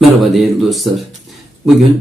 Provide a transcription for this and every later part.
Merhaba değerli dostlar. Bugün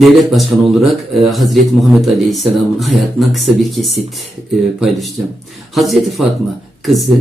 devlet başkanı olarak e, Hazreti Muhammed Aleyhisselam'ın hayatından kısa bir kesit e, paylaşacağım. Hazreti Fatma kızı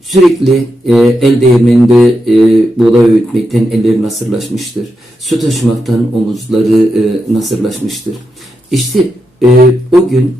sürekli e, el değirmeninde e, buğday öğütmekten elleri nasırlaşmıştır. Su taşımaktan omuzları e, nasırlaşmıştır. İşte e, o gün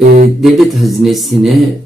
e, devlet hazinesine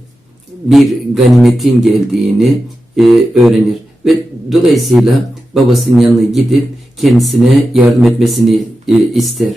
bir ganimetin geldiğini e, öğrenir ve dolayısıyla babasının yanına gidip kendisine yardım etmesini e, ister.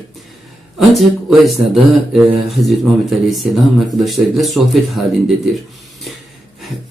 Ancak o esnada e, Hazreti Muhammed Aleyhisselam arkadaşlarıyla sohbet halindedir.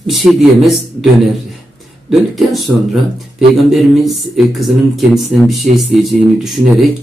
Bir şey diyemez döner. Döndükten sonra Peygamberimiz e, kızının kendisinden bir şey isteyeceğini düşünerek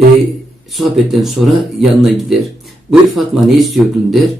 e, sohbetten sonra yanına gider. Buyur Fatma ne istiyordun der.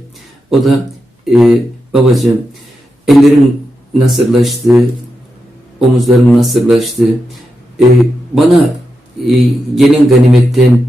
O da e, babacığım ellerim nasırlaştı, omuzlarım nasırlaştı. E, bana e, gelen ganimetten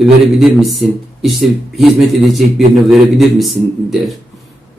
verebilir misin? İşte hizmet edecek birine verebilir misin der.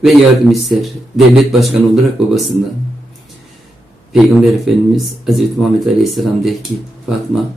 Ve yardım ister. Devlet başkanı olarak babasından. Peygamber Efendimiz Hazreti Muhammed Aleyhisselam der ki Fatma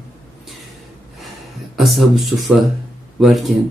Ashab-ı Sufa varken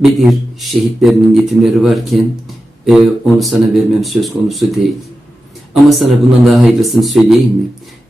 Bedir şehitlerinin yetimleri varken e, onu sana vermem söz konusu değil. Ama sana bundan daha hayırlısını söyleyeyim mi?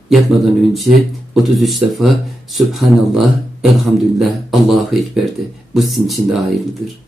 Yatmadan önce 33 defa Subhanallah, Elhamdülillah, Allahu Ekber de. Bu sizin için daha hayırlıdır.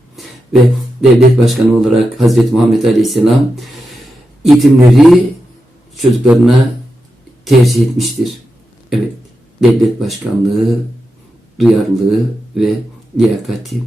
Ve devlet başkanı olarak Hazreti Muhammed Aleyhisselam yetimleri çocuklarına tercih etmiştir. Evet, devlet başkanlığı, duyarlılığı ve liyakati.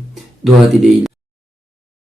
Dua dileğiyle.